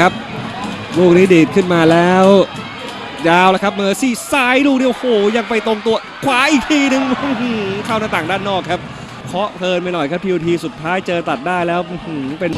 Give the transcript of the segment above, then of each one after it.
ครับ ลูกนี้ดีดขึ้นมาแล้ว ยาวแล้วครับเมอร์ซี่ซ้ายลูกเดียวโหยังไปตรงตัวขวาอีกทีหนึ่งเข้าหน้าต่างด้านนอกครับเคาะเพลินไปหน่อยครับพีทีสุดท้ายเจอตัดได้แล้วเป็น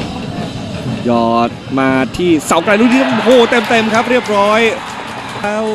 ยอดมาที่เสาไกลลูกนี้โอ้โหเต็มๆครับ เรียบร้อยแล้ว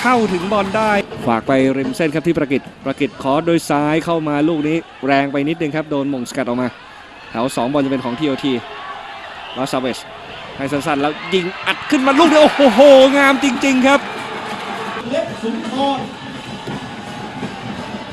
เข้าถึงบอลได้ ฝากไปริมเส้นครับที่ประกิตประกิตขอโดยซ้ายเข้ามาลูกนี้ แรงไปนิดนึงครับ โดนมงสกัดออกมาแถวสองบอลจะเป็นของทีโอทีลอสซาเวส ให้สั้นๆแล้วยิงอัดขึ้นมาลูกเดียวโอ้โห งามจริง ๆ ครับ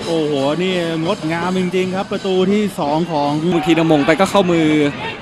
โอ้โห นี่งดงามจริง ๆ ครับ ประตูที่ 2 ของบางทีนำมงไปก็เข้ามือ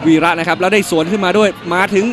วีระนะครับ แล้วได้สวนขึ้นมาด้วยมาถึง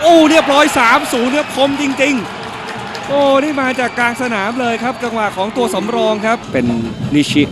โอ้เรียบร้อย3 0เนี่ยคมจริง ๆ โอ้นี่มาจากกลางสนามเลยครับจังหวะของตัวสำรองครับเป็นนิชิธ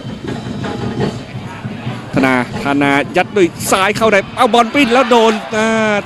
นาธนายัดด้วยซ้ายเข้าได้เอาบอลปิ้นแล้วโดน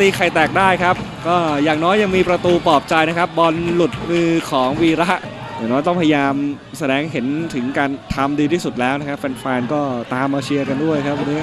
ตีไข่แตกได้ครับ ก็อย่างน้อยยังมีประตูปลอบใจนะครับ บอลหลุดมือของวีระอย่างน้อยต้องพยายามแสดงเห็นถึงการทำดีที่สุดแล้วนะครับแฟนๆก็ตามมาเชียร์กันด้วยครับวันนี้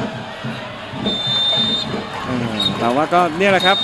แต่ว่าก็เนี่ยแหละครับ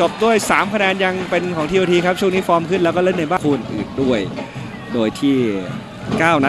จบด้วย 3 คะแนนยังเป็นของทีโอทีครับ ช่วงนี้ฟอร์มขึ้นแล้วก็เล่นในบ้านคูณอื่นด้วย โดยที่ 9 นัด